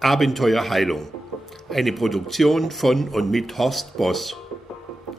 Abenteuerheilung. Eine Produktion von und mit Horst Boss.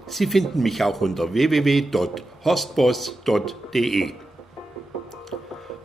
Sie finden mich auch unter www.horstboss.de.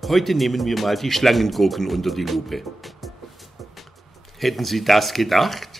Heute nehmen wir mal die Schlangengurken unter die Lupe. Hätten Sie das gedacht?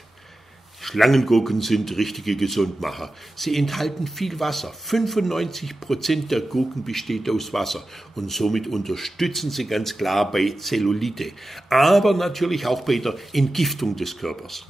Schlangengurken sind richtige Gesundmacher. Sie enthalten viel Wasser. 95 Prozent der Gurken besteht aus Wasser und somit unterstützen sie ganz klar bei Zellulite, aber natürlich auch bei der Entgiftung des Körpers.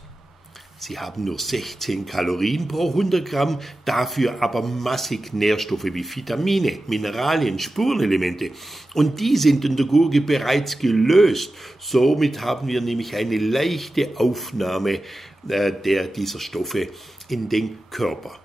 Sie haben nur 16 Kalorien pro 100 Gramm, dafür aber massig Nährstoffe wie Vitamine, Mineralien, Spurenelemente. Und die sind in der Gurke bereits gelöst. Somit haben wir nämlich eine leichte Aufnahme äh, der, dieser Stoffe in den Körper.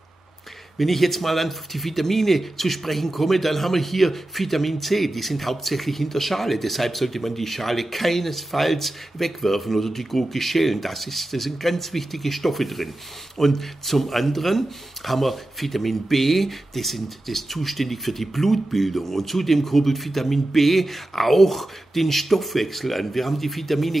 Wenn ich jetzt mal an die Vitamine zu sprechen komme, dann haben wir hier Vitamin C, die sind hauptsächlich in der Schale. Deshalb sollte man die Schale keinesfalls wegwerfen oder die Gurke schälen. Das, ist, das sind ganz wichtige Stoffe drin. Und zum anderen haben wir Vitamin B, das, sind, das ist zuständig für die Blutbildung. Und zudem kurbelt Vitamin B auch den Stoffwechsel an. Wir haben die Vitamine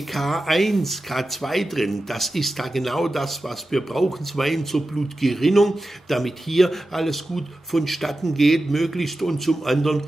K1, K2 drin. Das ist da genau das, was wir brauchen, zum einen zur Blutgerinnung, damit hier alles gut vonstatten geht, möglichst und zum anderen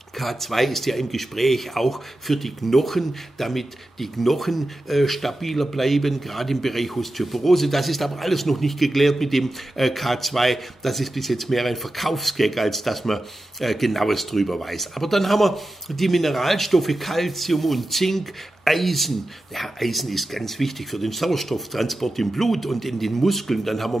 K2 ist ja im Gespräch auch für die Knochen, damit die Knochen äh, stabiler bleiben, gerade im Bereich Osteoporose. Das ist aber alles noch nicht geklärt mit dem äh, K2. Das ist bis jetzt mehr ein Verkaufsgag, als dass man äh, genaues drüber weiß. Aber dann haben wir die Mineralstoffe Calcium und Zink, Eisen. Ja, Eisen ist ganz wichtig für den Sauerstofftransport im Blut und in den Muskeln. Dann haben wir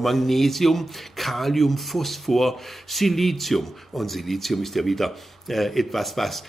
Magnesium, Kalium, Phosphor, Silizium. Und Silizium ist ja wieder äh, etwas, was,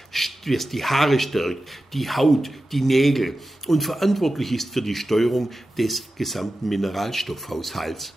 was die Haare stärkt, die Haut, die Nägel und verantwortlich ist für die Steuerung des gesamten Mineralstoffhaushalts.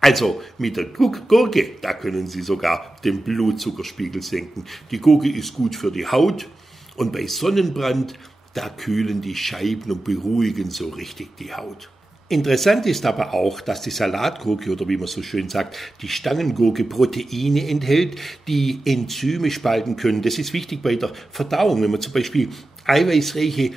Also mit der Gurke, da können Sie sogar den Blutzuckerspiegel senken. Die Gurke ist gut für die Haut und bei Sonnenbrand da kühlen die Scheiben und beruhigen so richtig die Haut. Interessant ist aber auch, dass die Salatgurke oder wie man so schön sagt, die Stangengurke Proteine enthält, die Enzyme spalten können. Das ist wichtig bei der Verdauung. Wenn man zum Beispiel eiweißreiche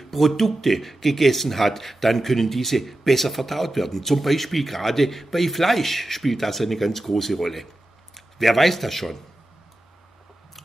Produkte gegessen hat, dann können diese besser verdaut werden. Zum Beispiel gerade bei Fleisch spielt das eine ganz große Rolle. Wer weiß das schon?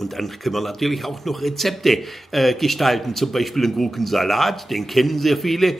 Und dann können wir natürlich auch noch Rezepte äh, gestalten, zum Beispiel einen Gurkensalat, den kennen sehr viele.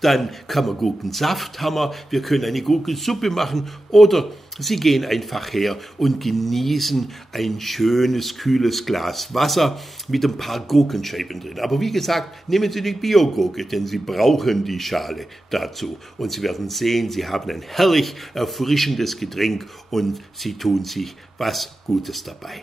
Dann kann man Gurkensaft haben wir, können eine Gurkensuppe machen oder Sie gehen einfach her und genießen ein schönes, kühles Glas Wasser mit ein paar Gurkenscheiben drin. Aber wie gesagt, nehmen Sie die Biogurke, denn Sie brauchen die Schale dazu. Und Sie werden sehen, Sie haben ein herrlich erfrischendes Getränk und Sie tun sich was Gutes dabei.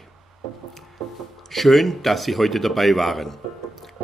Schön, dass Sie heute dabei waren.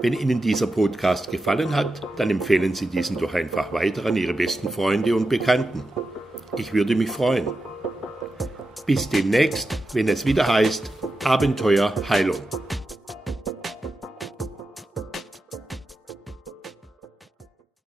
Wenn Ihnen dieser Podcast gefallen hat, dann empfehlen Sie diesen doch einfach weiter an Ihre besten Freunde und Bekannten. Ich würde mich freuen. Bis demnächst, wenn es wieder heißt Abenteuer Heilung.